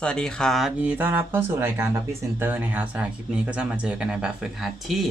สวัสดีครับ ยินดีต้อนรับเข้าสู่รายการ Dobby Center นะครับสำหรับคลิปนี้ก็จะมาเจอกันในแบบฝึกหัดที่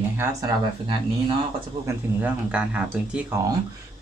5.24 นะครับสำหรับแบบฝึกหัดนี้เนาะก็จะพูดกันถึงเรื่องของการหาพื้นที่ของ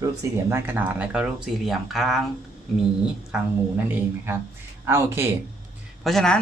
รูปสี่เหลี่ยมด้านขนาด และก็รูปสี่เหลี่ยมข้างหมีข้างหมูนั่นเองนะครับอ่าโอเค เพราะฉะนั้น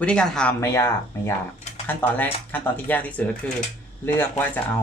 วิธีการทำไม่ยากไม่ยาก ขั้นตอนแรกขั้นตอนที่ยากที่สุดก็คือ เลือกว่าจะเอา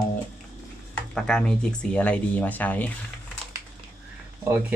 ปากกาเมจิกสีอะไรดีมาใช้โอเค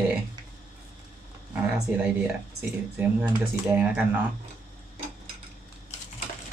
อ่าแล้วสีอะไรดีอะสีสีน้ำเงินกับสีแดงแล้วกันเนาะ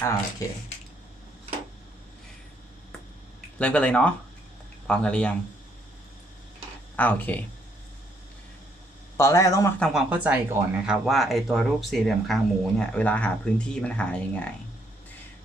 อ่าโอเค เริ่มกันเลยเนาะพร้อมกันหรือยังอ่าโอเค ตอนแรกต้องมาทำความเข้าใจก่อนนะครับ ว่าไอตัวรูปสี่เหลี่ยมคางหมูเนี่ยเวลาหาพื้นที่มันหายังไง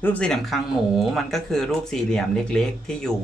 รูปสี่เหลี่ยมคางหมูมันก็คือรูปสี่เหลี่ยมเล็ก ๆ ที่อยู่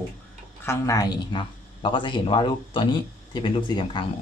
ข้างในเนาะเราก็จะเห็นว่ารูปตัวนี้ที่เป็นรูปสี่เหลี่ยมคางหมู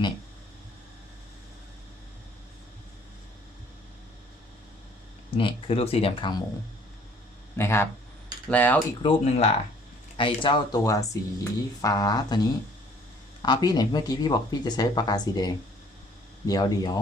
เนี่ยนี่คือรูปสี่เหลี่ยมคางหมูนะครับ แล้วอีกรูปหนึ่งล่ะ ไอเจ้าตัวสีฟ้าตัวนี้ เอาพี่ไหนเมื่อกี้พี่บอกพี่จะใช้ปากกาสีแดง เดี๋ยวเดี๋ยว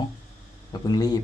เดี๋ยวเพิ่งรีบ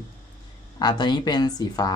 อ่าตัวนี้เป็นสีฟ้า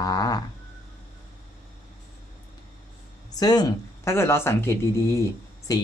ซึ่งถ้าเกิดเราสังเกตดีๆ สี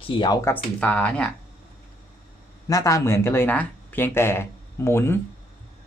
เขียวกับสีฟ้าเนี่ย หน้าตาเหมือนกันเลยนะ เพียงแต่หมุน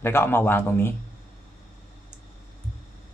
แล้วก็เอามาวางตรงนี้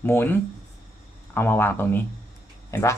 หมุน เอามาวางตรงนี้ เห็นปะ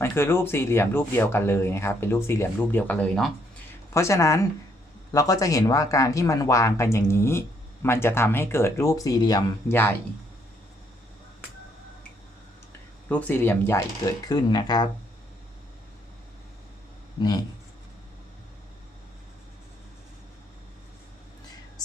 มันคือรูปสี่เหลี่ยมรูปเดียวกันเลยนะครับ เป็นรูปสี่เหลี่ยมรูปเดียวกันเลยเนาะ เพราะฉะนั้นเราก็จะเห็นว่าการที่มันวางกันอย่างนี้ มันจะทำให้เกิดรูปสี่เหลี่ยมใหญ่ รูปสี่เหลี่ยมใหญ่เกิดขึ้นนะครับ นี่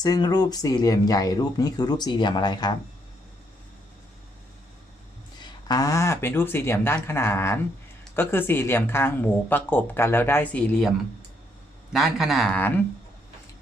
ซึ่งรูปสี่เหลี่ยมใหญ่รูปนี้คือรูปสี่เหลี่ยมอะไรครับอ่าเป็นรูปสี่เหลี่ยมด้านขนาน ก็คือสี่เหลี่ยมคางหมูประกบกันแล้วได้สี่เหลี่ยมด้านขนาน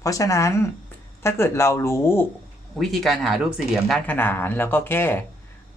เพราะฉะนั้นถ้าเกิดเรารู้วิธีการหารูปสี่เหลี่ยมด้านขนาน แล้วก็แค่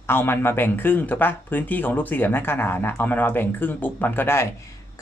เอามันมาแบ่งครึ่งถูกปะพื้นที่ของรูปสี่เหลี่ยมด้านขนานนะเอามันมาแบ่งครึ่งปุ๊บมันก็ได้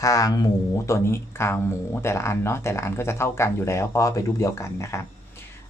คางหมูตัวนี้คางหมูแต่ละอันเนาะแต่ละอันก็จะเท่ากันอยู่แล้วเพราะเป็นรูปเดียวกันนะครับ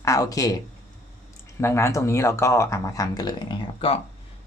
อะโอเค ดังนั้นตรงนี้เราก็อามาทำกันเลยนะครับ ก็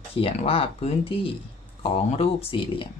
เขียนว่าพื้นที่ของรูปสี่เหลี่ยม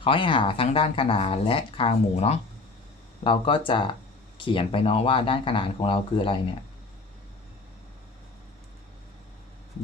เขาให้หาทั้งด้านขนานและคางหมูเนาะเราก็จะเขียนไปเนาะว่าด้านขนานของเราคืออะไรเนี่ย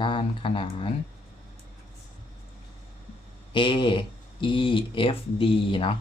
ด้านขนาน A E F D เนาะ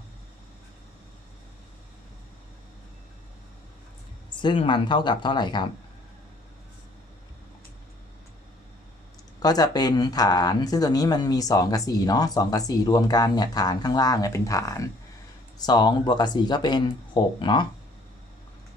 ซึ่งมันเท่ากับเท่าไหร่ครับ ก็จะเป็นฐาน ซึ่งตัวนี้มันมี 2 กับ 4 เนาะ2กับ 4 รวมกันเนี่ยฐานข้างล่างเนี่ยเป็นฐาน 2 บวกกับ 4 ก็เป็น 6 เนาะ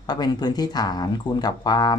ก็เป็นพื้นที่ฐานคูณกับความ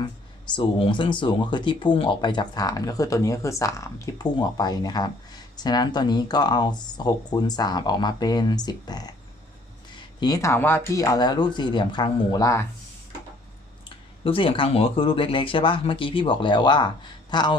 สูง ซึ่งสูงก็คือที่พุ่งออกไปจากฐานก็คือตัวนี้ก็คือ 3 ที่พุ่งออกไปนะครับ ฉะนั้นตัวนี้ก็เอา6คูณ3ออกมาเป็น 18 ทีนี้ถามว่าพี่เอาแล้วรูปสี่เหลี่ยมคางหมูล่ะ รูปสี่เหลี่ยมคางหมูก็คือรูปเล็กๆใช่ปะเมื่อกี้พี่บอกแล้วว่า ถ้าเอา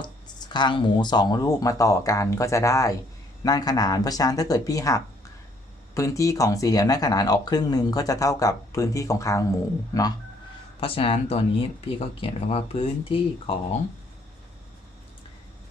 คางหมู 2 รูปมาต่อกันก็จะได้ด้านขนานเพราะฉะนั้นถ้าเกิดพี่หักพื้นที่ของสี่เหลี่ยมด้านขนานออกครึ่งหนึ่งก็จะเท่ากับพื้นที่ของคางหมูเนาะเพราะฉะนั้นตัวนี้พี่ก็เขียนคำว่าพื้นที่ของ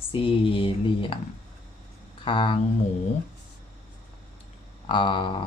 สี่เหลี่ยมคางหมูอ่า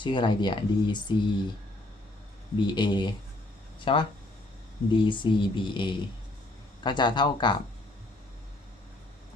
ชื่ออะไรเดีย DC BA ใช่ปะ DCBA ก็จะเท่ากับ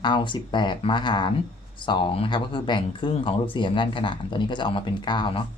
เอา 18 มาหาร 2 นะครับ ก็คือแบ่งครึ่งของรูปสี่เหลี่ยมด้านขนาน ตัวนี้ก็จะออกมาเป็น 9 เนาะ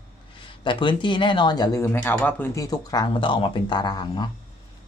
แต่พื้นที่แน่นอนอย่าลืมนะครับ ว่าพื้นที่ทุกครั้งมันต้องออกมาเป็นตารางเนาะ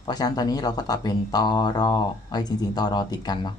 เพราะฉะนั้นตอนนี้เราก็ตอบเป็นตอรอเอ้ยจริง ๆตอรอติดกันเนาะ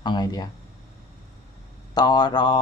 เอาไงเดียตอรอ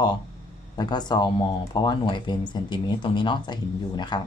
แล้วก็ซอมอเพราะว่าหน่วยเป็นเซนติเมตรตรงนี้เนาะจะเห็นอยู่นะครับ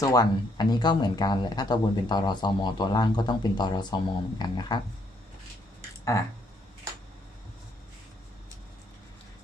ส่วนอันนี้ก็เหมือนกันแหละถ้าตัวบนเป็นตรอซอมอตัวล่างก็ต้องเป็นตรอซอมอเหมือนกันนะครับอะ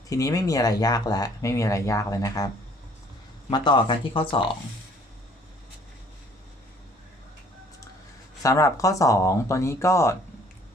ทีนี้ไม่มีอะไรยากแล้วไม่มีอะไรยากเลยนะครับ มาต่อกันที่ข้อ 2สำหรับข้อ 2 ตัวนี้ก็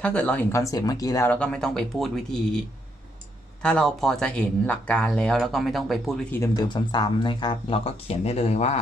ถ้าเกิดเราเห็นคอนเซปต์เมื่อกี้แล้วเราก็ไม่ต้องไปพูดวิธี ถ้าเราพอจะเห็นหลักการแล้ว แล้วก็ไม่ต้องไปพูดวิธีเดิมๆซ้ำๆนะครับ เราก็เขียนได้เลยว่า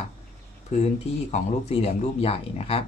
พื้นที่ของรูปสี่เหลี่ยมรูปใหญ่นะครับ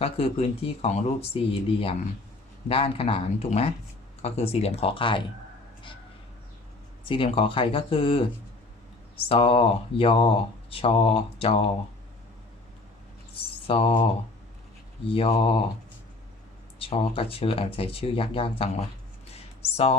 ก็คือพื้นที่ของรูปสี่เหลี่ยมด้านขนานถูกไหมก็คือสี่เหลี่ยมขอไข่ สี่เหลี่ยมขอไข่ก็คือซอยอชอจอซอยอชอกับเชออาจใส่ชื่อยากๆจังวะซอ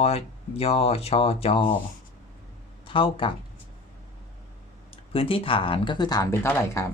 ยอชอจอเท่ากับ พื้นที่ฐานก็คือฐานเป็นเท่าไหร่ครับ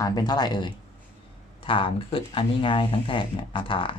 ฐานเป็นเท่าไหร่เอ่ย ฐานคืออันนี้ไงทั้งแถบเนี่ยอาฐาน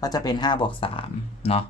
ก็จะเป็น5บวก3เนาะ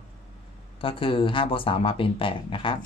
ก็คือ5บวก3มาเป็น8นะครับ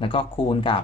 แล้วก็คูณกับ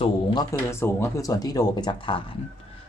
สูงก็คือสูงก็คือส่วนที่โดไปจากฐาน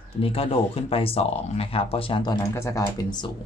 ตัวนี้ก็โดขึ้นไป 2 นะครับ เพราะฉะนั้นตัวนั้นก็จะกลายเป็นสูง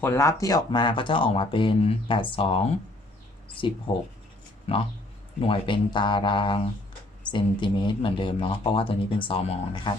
ผลลัพธ์ที่ออกมาก็จะออกมาเป็น 8 2 16 เนาะ หน่วยเป็นตาราง เซนติเมตรเหมือนเดิมเนาะเพราะว่าตัวนี้เป็นซอมองนะครับ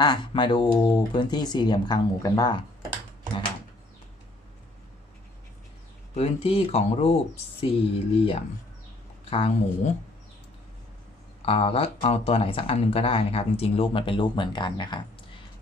อะมาดูพื้นที่สี่เหลี่ยมคางหมูกันบ้างนะครับพื้นที่ของรูปสี่เหลี่ยมคางหมูอ่าก็เอาตัวไหนสักอันหนึงก็ได้นะครับ จริง ๆ รูปมันเป็นรูปเหมือนกันนะครับ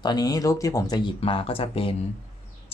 ตอนนี้รูปที่ผมจะหยิบมาก็จะเป็น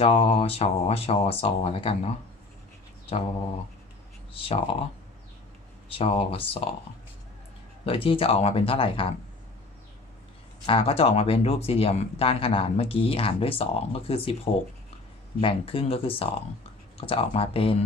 จอชอชอซอแล้วกันเนาะจอชอ ชอซอโดยที่จะออกมาเป็นเท่าไหร่ครับอ่าก็จะออกมาเป็นรูปสี่เหลี่ยมด้านขนานเมื่อกี้หารด้วย 2 ก็คือ 16 แบ่งครึ่งก็คือ 2 ก็จะออกมาเป็น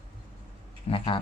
8 นะครับ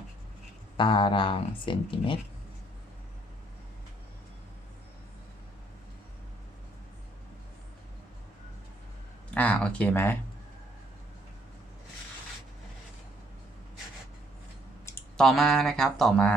ตารางเซนติเมตรอ่า โอเคไหม ต่อมานะครับต่อมา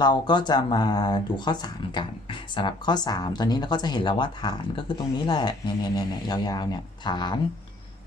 เราก็จะมาดูข้อ 3 กันสำหรับข้อ 3 ตอนนี้เราก็จะเห็นแล้วว่าฐานก็คือตรงนี้แหละเนี่ยเนี่ยเนี่ยยาวๆเนี่ยฐาน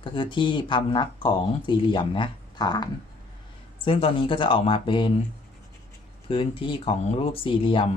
ก็คือที่พำนักของสี่เหลี่ยมนะฐาน ซึ่งตอนนี้ก็จะออกมาเป็นพื้นที่ของรูปสี่เหลี่ยม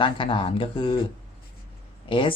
ด้านขนานก็คือ S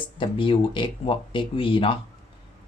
S W X X V เนาะ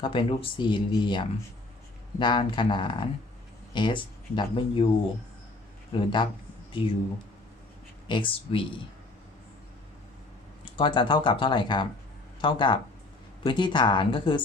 ก็เป็นรูปสี่เหลี่ยม ด้านขนาน S W หรือ W X V ก็จะเท่ากับเท่าไหร่ครับ เท่ากับพื้นที่ฐานก็คือ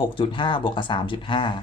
6.5 บวกกับ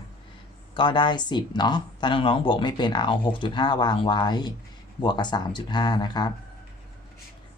3.5 ก็ได้ 10 เนาะ ถ้าน้องๆ บวกไม่เป็นเอา 6.5 วางไว้ บวกกับ 3.5 นะครับ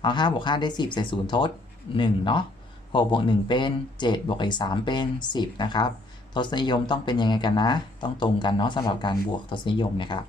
เอา 5 บวก 5 ได้ 10 ใส่ 0 ทด 1 เนาะ 6บวก1เป็น 7 บวกอีก 3 เป็น 10 นะครับ ทศนิยมต้องเป็นยังไงกันนะ ต้องตรงกันเนาะสำหรับการบวกทศนิยมนะครับ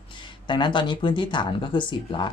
ดังนั้นตอนนี้พื้นที่ฐานก็คือ 10 ละ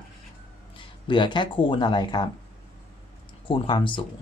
เหลือแค่คูณอะไรครับ คูณความสูง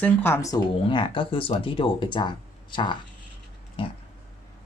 ซึ่งความสูงเนี่ยก็คือส่วนที่โดดไปจากฉากเนี่ย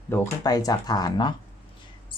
โดดขึ้นไปจากฐานเนาะ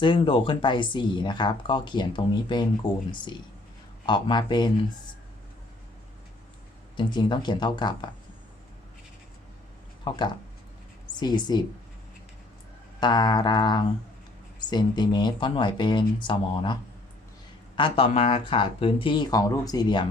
ซึ่งโดดขึ้นไป 4 นะครับ ก็เขียนตรงนี้เป็นคูณ 4 ออกมาเป็น จริงๆ ต้องเขียนเท่ากับอะ ท่ากับ 40 ตารางเซนติเมตรเพราะหน่วยเป็นสมอเนาะอะต่อมาขาดพื้นที่ของรูปสี่เหลี่ยม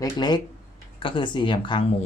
เล็กๆ ก็คือสี่เหลี่ยมคางหมู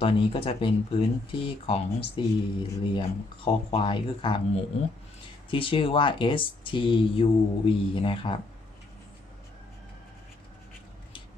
ตัวนี้ก็จะเป็นพื้นที่ของสี่เหลี่ยมคอควายคือคางหมู ที่ชื่อว่า STUV นะครับ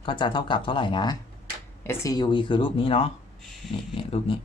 ก็จะเท่ากับเท่าไหร่นะ STUV คือรูปนี้เนาะ นี่รูปนี้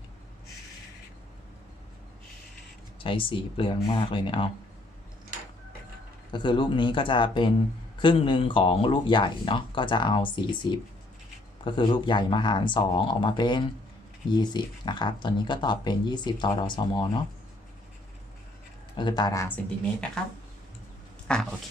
ใช้สีเปลืองมากเลยเนี่ยเอา ก็คือรูปนี้ก็จะเป็นครึ่งหนึ่งของรูปใหญ่เนาะ ก็จะเอา 40 ก็คือรูปใหญ่มาหาร 2 ออกมาเป็น 20 นะครับ ตัวนี้ก็ตอบเป็น 20 ต่อดอสมเนาะ ก็คือตารางเซนติเมตรนะครับ อะโอเค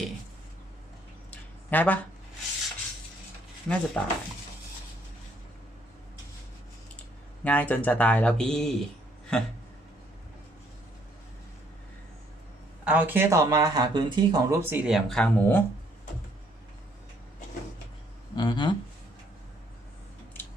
ง่ายปะง่ายจะตาย ง่ายจนจะตายแล้วพี่ เอาโอเคต่อมาหาพื้นที่ของรูปสี่เหลี่ยมคางหมู อือฮึ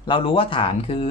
เรารู้ว่าฐานคือ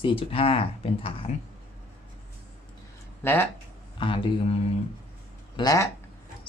4.5 เป็นฐาน และอ่าลืม และ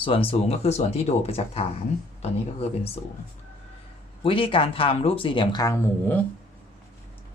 ส่วนสูงก็คือส่วนที่โดดไปจากฐานตัวนี้ก็คือเป็นสูง วิธีการทำรูปสี่เหลี่ยมคางหมู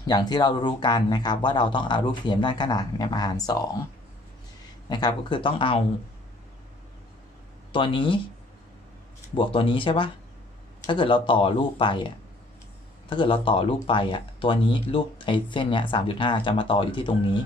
อย่างที่เรารู้กันนะครับ ว่าเราต้องเอารูปสี่เหลี่ยมด้านขนานเนี่ยมาหาร2นะครับก็คือต้องเอา ตัวนี้ บวกตัวนี้ใช่ปะถ้าเกิดเราต่อรูปไปอะ ถ้าเกิดเราต่อรูปไปอะ ตัวนี้รูปไอ้เส้นเนี้ยสามจุดห้าจะมาต่ออยู่ที่ตรงนี้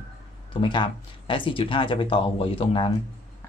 ถูกไหมครับ และ4.5จะไปต่อหัวอยู่ตรงนั้น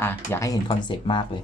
อะ อยากให้เห็นคอนเซปต์มากเลย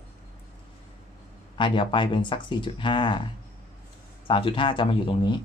อะ เดี๋ยวไปเป็นสัก4.5 3.5จะมาอยู่ตรงนี้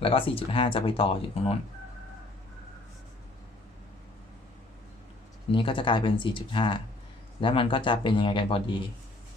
แล้วก็4.5จะไปต่ออยู่ตรงนู้นนนี้ก็จะกลายเป็น4.5 แล้วมันก็จะเป็นยังไงกันพอดี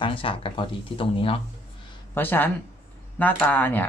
ตั้งฉากกันพอดีที่ตรงนี้เนาะเพราะฉะนั้นหน้าตาเนี่ย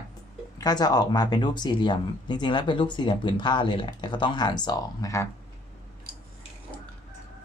ก็จะออกมาเป็นรูปสี่เหลี่ยม จริงๆ แล้วเป็นรูปสี่เหลี่ยมผืนผ้าเลยแหละ แต่ก็ต้องหาร2นะครับ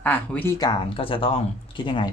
อะวิธีการก็จะต้องคิดยังไง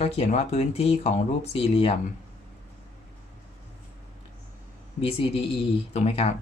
ก็เขียนว่าพื้นที่ของรูปสี่เหลี่ยม BCDE ถูกไหมครับ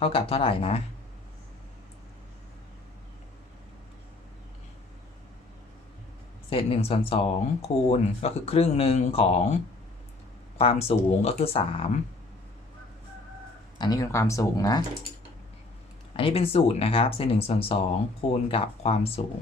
เท่ากับเท่าไหร่นะเศษ1ส่วน2คูณก็คือครึ่งหนึ่งของความสูงก็คือ 3 อันนี้เป็นความสูงนะ อันนี้เป็นสูตรนะครับเศษ1ส่วน2คูณกับความสูง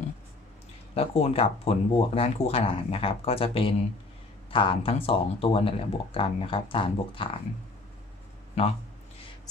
แล้วคูณกับผลบวกด้านคู่ขนานนะครับ ก็จะเป็นฐานทั้ง 2 ตัวนั่นแหละบวกกันนะครับ ฐานบวกฐานเนาะ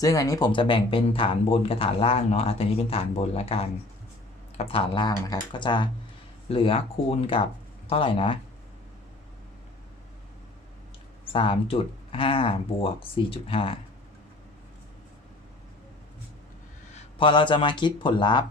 ซึ่งอันนี้ผมจะแบ่งเป็นฐานบนกับฐานล่างเนาะอะตัวนี้เป็นฐานบนละกัน กับฐานล่างนะครับ ก็จะเหลือคูณกับเท่าไหร่นะ3.5บวก4.5พอเราจะมาคิดผลลัพธ์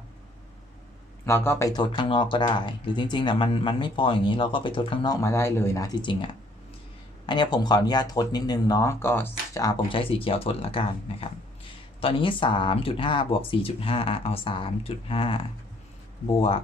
เราก็ไปทดข้างนอกก็ได้ หรือจริงๆเนี่มันมันไม่พออย่างนี้เราก็ไปทดข้างนอกมาได้เลยนะที่จริงอะ่ะ อันนี้ผมขออนุญาตทดนิดนึงเนาะก็ผมใช้สีเขียวทดละกันนะครับ ตอนนี้ 3.5 บวก 4.5 เอา 3.5 บวก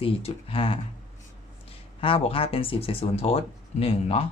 4.5 5บวก5เป็น 10เศษศูนย์ทด1เนาะ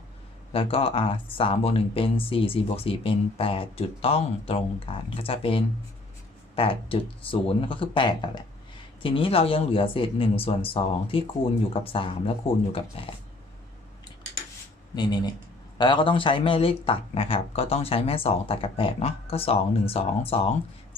แล้วก็อ่าสามบวกหนึ่งเป็นสี่สี่บวกสี่เป็นแปดจุดต้องตรงกัน ก็จะเป็นแปดจุดศูนย์ก็คือแปดแหละทีนี้เรายังเหลือเศษหนึ่งส่วนสองที่คูณอยู่กับสามแล้วคูณอยู่กับแปดนี่นี่นี่ แล้วก็ต้องใช้แม่เลขตัดนะครับ ก็ต้องใช้แม่สองตัดกับแปดเนาะ ก็สองหนึ่งสองสอง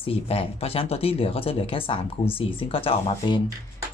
สี่แปดเพราะฉะนั้นตัวที่เหลือก็จะเหลือแค่สามคูณสี่ซึ่งก็จะออกมาเป็น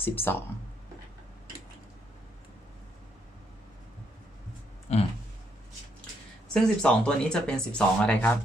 สิบสองอืมซึ่ง 12 ตัวนี้จะเป็น 12 อะไรครับ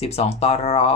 12ตรอ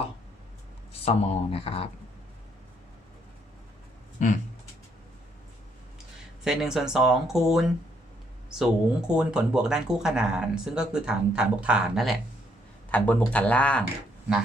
สมอนะครับ อืมเศษหนึ่งส่วนสองคูณ สูงคูณผลบวกด้านคู่ขนาน ซึ่งก็คือฐานฐานบวกฐานนั่นแหละ ฐานบนบวกฐานล่างนะ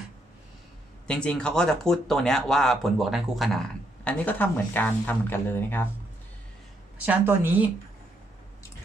จริงๆเขาก็จะพูดตัวเนี้ยว่าผลบวกด้านคู่ขนาน อันนี้ก็ทำเหมือนกันทำเหมือนกันเลยนะครับฉะนั้นตัวนี้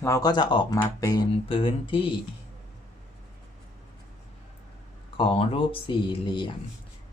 เราก็จะออกมาเป็นพื้นที่ ของรูปสี่เหลี่ยม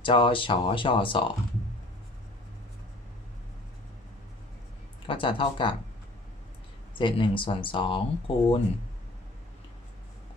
จอชอชอสอก็จะเท่ากับ เศษหนึ่งส่วนสองคูณ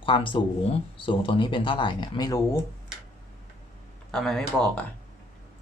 ความสูงสูงตรงนี้เป็นเท่าไหร่เนี่ยไม่รู้ทำไมไม่บอกอะ่ะ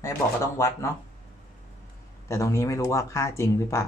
ไม่บอกก็ต้องวัดเนาะแต่ตรงนี้ไม่รู้ว่าค่าจริงหรือเปล่า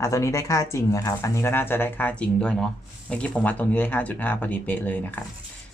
อะตัวนี้ได้ค่าจริงนะครับ อันนี้ก็น่าจะได้ค่าจริงด้วยเนาะเมื่อกี้ผมวัดตรงนี้ได้ห้าจุดห้าพอดีเป๊ะเลยนะครับ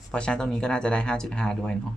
เพราะฉะนั้นตรงนี้ก็น่าจะได้ห้าจุดห้าด้วยเนาะ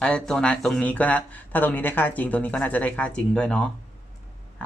ไอ้ตรงนั้นตรงนี้ก็นะถ้าตรงนี้ได้ค่าจริงตรงนี้ก็น่าจะได้ค่าจริงด้วยเนาะ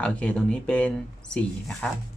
โอเค ตรงนี้เป็นสี่นะครับ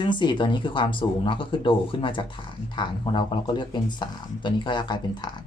ซึ่งสี่ตัวนี้คือความสูงเนาะก็คือโดขึ้นมาจากฐานฐานของเราเราก็เลือกเป็นสามตัวนี้ก็จะกลายเป็นฐาน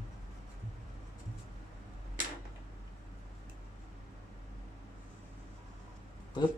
ปึ๊บ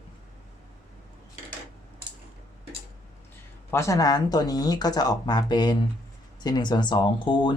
เพราะฉะนั้นตัวนี้ก็จะออกมาเป็นเศษหนึ่งส่วนสองคูณ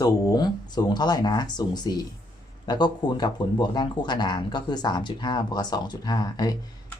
สูงสูงเท่าไหร่นะ สูง 4 แล้วก็คูณกับผลบวกด้านคู่ขนานก็คือ 3.5บวกกับ2.5เอ้ย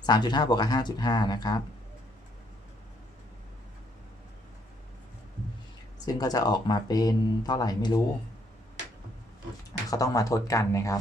3.5บวกกับ5.5 นะครับ ซึ่งก็จะออกมาเป็นเท่าไหร่ไม่รู้เขาต้องมาทดกันนะครับ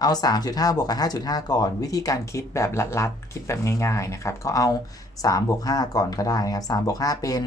เอา 3.5 บวกกับ 5.5 ก่อน วิธีการคิดแบบลัดๆคิดแบบง่ายๆนะครับก็เอา 3 บวก 5 ก่อนก็ได้นะครับ 3 บวก 5 เป็น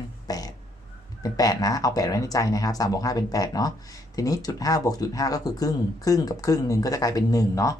8 เป็น 8 นะ เอา 8 ไว้ในใจนะครับ 3 บวก 5 เป็น 8 เนาะทีนี้จุด 5 บวกจุด 5 ก็คือครึ่ง ครึ่งกับครึ่งหนึ่งก็จะกลายเป็น 1 เนาะ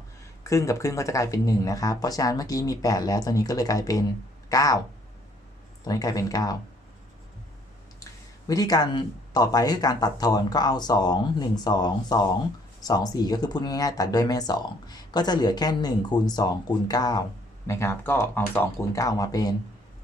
ครึ่งกับครึ่งก็จะกลายเป็น 1 นะครับ เพราะฉะนั้นเมื่อกี้มี 8 แล้ว ตัวนี้ก็เลยกลายเป็น 9 ตัวนี้กลายเป็น 9 วิธีการต่อไปคือการตัดทอนก็เอา 2 1 2 2 2 4 ก็คือพูดง่ายๆ ตัดด้วยแม่ 2 ก็จะเหลือแค่ 1 คูณ 2 คูณ 9 นะครับ ก็เอา 2 คูณ 9 มาเป็น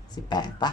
18ปะ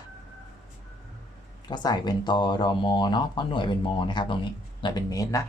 ก็ใส่เป็นตอรอมอเนาะเพราะหน่วยเป็นมอนะครับตรงนี้ หน่วยเป็นเมตรนะ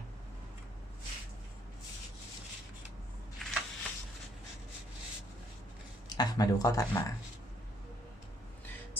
อะ มาดูข้อถัดมา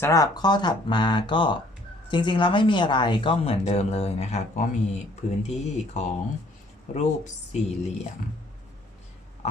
สำหรับข้อถัดมาก็ ริงๆแล้วไม่มีอะไรก็เหมือนเดิมเลยนะครับ ก็มีพื้นที่ของรูปสี่เหลี่ยมอ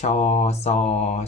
ชอซอ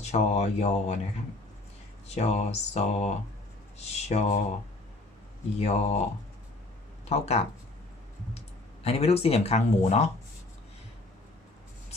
ชอยอนะครับชอซอชอยอเท่ากับ อันนี้เป็นรูปสี่เหลี่ยมคางหมูเนาะ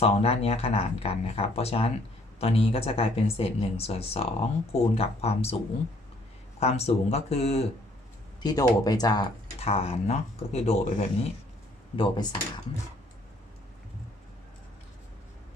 สองด้านนี้ขนานกันนะครับ เพราะฉะนั้นตอนนี้ก็จะกลายเป็นเศษ1ส่วน2คูณกับความสูง ความสูงก็คือ ที่โดดไปจากฐานเนาะก็คือโดดไปแบบนี้ โดดไป 3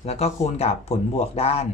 แล้วก็คูณกับผลบวกด้าน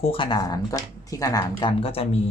คู่ขนานก็ที่ขนานกันก็จะมี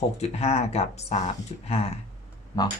6.5 กับ 3.5 เนาะ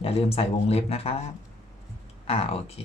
อย่าลืมใส่วงเล็บนะครับ อ่าโอเค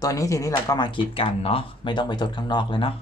ตัวนี้ทีนี้เราก็มาคิดกันเนาะ ไม่ต้องไปทดข้างนอกเลยเนาะ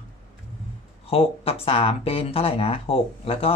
หกกับสามเป็นเท่าไหร่นะหกแล้วก็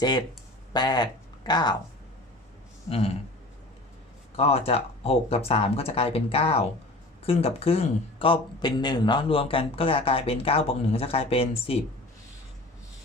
เจ็ดแปดเก้าอืม ก็จะหกกับสามก็จะกลายเป็นเก้าครึ่งกับครึ่งก็เป็นหนึ่งเนาะรวมกันก็จะกลายเป็นเก้าบวกหนึ่งก็จะกลายเป็นสิบ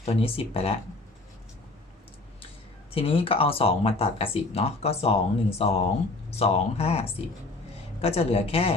ตัวนี้สิบไปแล้ว ทีนี้ก็เอา 2 มาตัดกับ 10 เนาะก็ 2 1 2 2 5 10 ก็จะเหลือแค่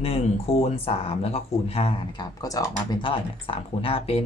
1คูณ3แล้วก็คูณ5นะครับ ก็จะออกมาเป็นเท่าไหร่เนี่ย3คูณ5เป็น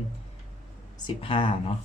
15เนาะ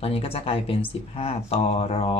ตอนนี้ก็จะกลายเป็น 15ตอรอ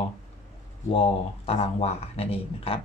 วอตารางวานั่นเองนะครับ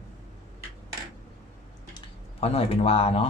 เพราะหน่วยเป็นวาเนาะ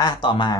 อะต่อมา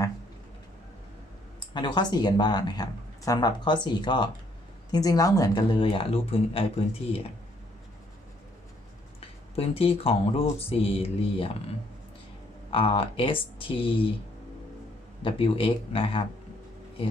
มาดูข้อ 4 กันบ้างนะครับสำหรับข้อ 4 ก็จริง ๆ แล้วเหมือนกันเลยอะรูปพื้นไอพื้นที่อะ พื้นที่ของรูปสี่เหลี่ยม STWX นะครับ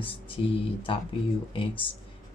STWX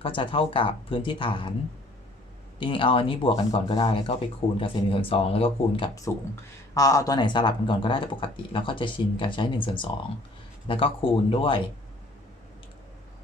ก็จะเท่ากับพื้นที่ฐานจริงๆเอาอันนี้บวกกันก่อนก็ได้ แล้วก็ไปคูณกับเศษหนึ่งส่วนสองแล้วก็คูณกับสูง เอาเอาตัวไหนสลับกันก่อนก็ได้แต่ปกติแล้วก็จะชินกันใช้1ส่วน2แล้วก็คูณด้วย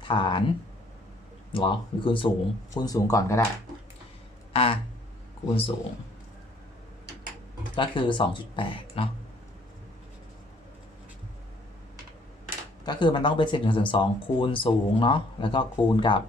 ฐานหรอหรือคูณสูง คูณสูงก่อนก็ได้ อะคูณสูง ก็คือ 2.8 เนาะก็คือมันต้องเป็นสิบหนึ่งส่วนสองคูณสูงเนาะแล้วก็คูณกับ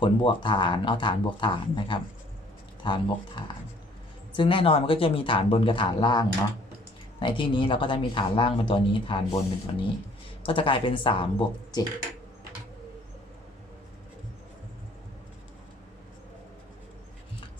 ผลบวกฐานเอาฐานบวกฐานนะครับ ฐานบวกฐาน ซึ่งแน่นอนมันก็จะมีฐานบนกับฐานล่างเนาะในที่นี้เราก็จะมีฐานล่างเป็นตัวนี้ ฐานบนเป็นตัวนี้ ก็จะกลายเป็น3บวก7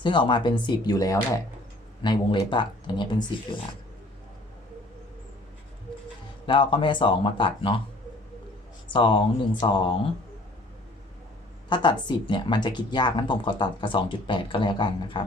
ซึ่งออกมาเป็น 10 อยู่แล้วแหละ ในวงเล็บอะตัวนี้เป็น10อยู่แล้ว แล้วก็แม่สองมาตัดเนาะสองหนึ่งสองถ้าตัด10เนี่ยมันจะคิดยากงั้นผมขอตัดกับ2.8ก็แล้วกันนะครับ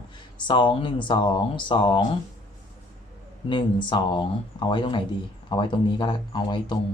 2 1 2 2 1 2เอาไว้ตรงไหนดี เอาไว้ตรงนี้ก็เอาไว้ตรง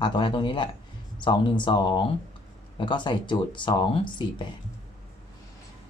อ่าตรงนี้ตรงนี้แหละ2 1 2แล้วก็ใส่จุด2 4 8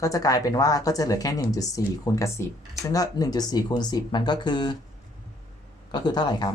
ก็จะกลายเป็นว่าก็จะเหลือแค่ 1.4คูณกับ 10 ซึ่งก็ 1.4คูณ10 มันก็คือ ก็คือเท่าไหร่ครับ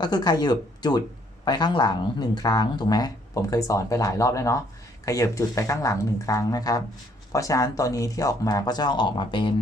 ก็คือขยับจุดไปข้างหลัง 1 ครั้งถูกไหมผมเคยสอนไปหลายรอบแล้วเนาะขยับจุดไปข้างหลัง 1 ครั้งนะครับ เพราะฉะนั้นตัวนี้ที่ออกมาก็จะต้องออกมาเป็น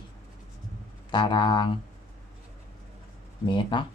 14 ตารางเมตรเนาะ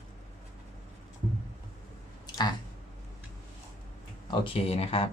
อะโอเคนะครับ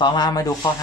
ต่อมามาดูข้อ 5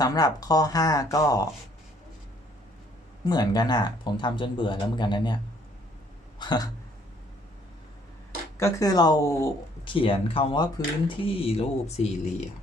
สำหรับข้อ 5 ก็เหมือนกันอะผมทำจนเบื่อแล้วเหมือนกันนะเนี่ย ก็คือเราเขียนคำว่าพื้นที่รูปสี่เหลี่ยม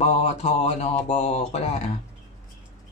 ปทนบก็ได้อะ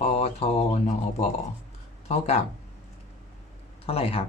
ปอทนบเท่ากับ เท่าไหร่ครับ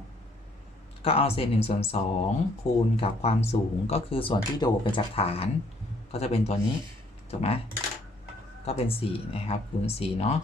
ก็เอาเศษหนึ่งส่วนสองคูณกับความสูงก็คือส่วนที่โดดไปจากฐาน ก็จะเป็นตัวนี้ถูกไหมก็เป็น 4 นะครับคูณ4เนาะ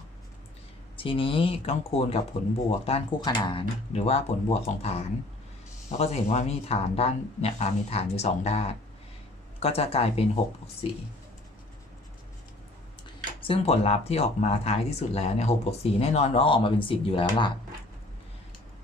ทีนี้ต้องคูณกับผลบวกด้านคู่ขนาน หรือว่าผลบวกของฐาน แล้วก็จะเห็นว่ามีฐานด้านเนี่ยมีฐานอยู่ 2 ด้าน ก็จะกลายเป็น6บวก4ซึ่งผลลัพธ์ที่ออกมาท้ายที่สุดแล้วเนี่ย6บวก4แน่นอนเราออกมาเป็น 10 อยู่แล้วล่ะ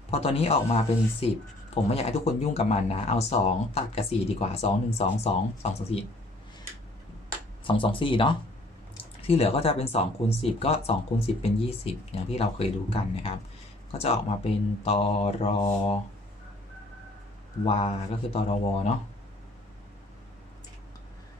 พอตัวนี้ออกมาเป็น 10 ผมไม่อยากให้ทุกคนยุ่งกับมันนะ เอา 2 ตัดกับ 4 ดีกว่า 2 1 2 2 2 2 4 2 2 4 เนาะที่เหลือก็จะเป็น2คูณ10 ก็2คูณ10 เป็น 20 อย่างที่เราเคยรู้กันนะครับ ก็จะออกมาเป็นตอรอวาก็คือตอรอวอเนาะ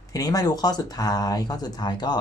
ทีนี้มาดูข้อสุดท้ายข้อสุดท้ายก็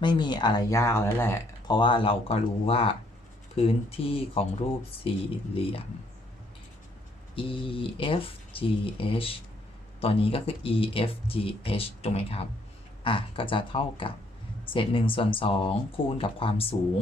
ไม่มีอะไรยากแล้วแหละ เพราะว่าเราก็รู้ว่า พื้นที่ของรูปสี่เหลี่ยม E F G H ตัวนี้ก็คือ E F G H ถูกไหมครับ อะ ก็จะเท่ากับเศษ1ส่วน2คูณกับความสูง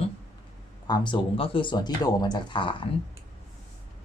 ความสูงก็คือส่วนที่โดดมาจากฐาน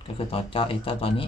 ก็คือตัวเจ้าเอเจ้าตัวนี้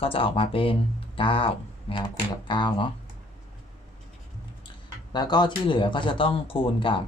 ก็จะออกมาเป็น9นะครับคูณกับ9เนาะแล้วก็ที่เหลือก็จะต้องคูณกับ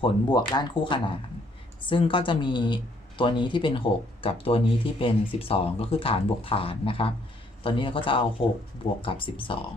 ผลบวกด้านคู่ขนาน ซึ่งก็จะมีตัวนี้ที่เป็น 6 กับตัวนี้ที่เป็น 12 ก็คือฐานบวกฐานนะครับตัวนี้เราก็จะเอา 6 บวกกับ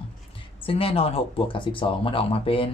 12 ซึ่งแน่นอน 6 บวกกับ 12 มันออกมาเป็น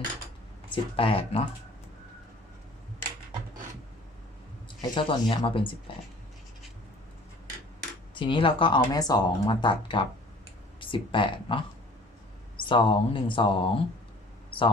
18 เนาะให้เจ้าตัวนี้มาเป็น 18 ทีนี้เราก็เอาแม่ 2 มาตัดกับ 18 เนาะ2 1 2 2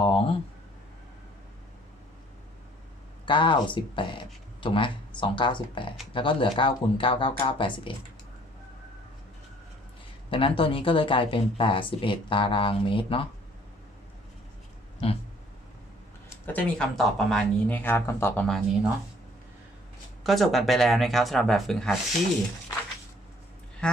9 18 ถูกไหม2 9 18แล้วก็เหลือ9คูณ9 9 9 81ดังนั้นตัวนี้ก็เลยกลายเป็น81ตารางเมตรเนาะอืมก็จะมีคำตอบประมาณนี้นะครับคำตอบประมาณนี้เนาะก็จบกันไปแล้วนะครับสำหรับแบบฝึกหัดที่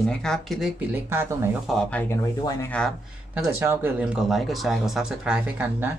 5.24 นะครับ คิดเลขผิดเลขพลาดตรงไหนก็ขออภัยกันไว้ด้วยนะครับ ถ้าเกิดชอบก็อย่าลืมกดไลค์ กดแชร์ กด Subscribe ให้กันนะ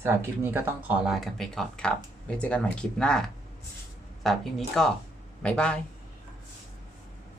สำหรับคลิปนี้ก็ต้องขอลากันไปก่อนครับ ไว้เจอกันใหม่คลิปหน้าสำหรับคลิปนี้ก็บ๊ายบาย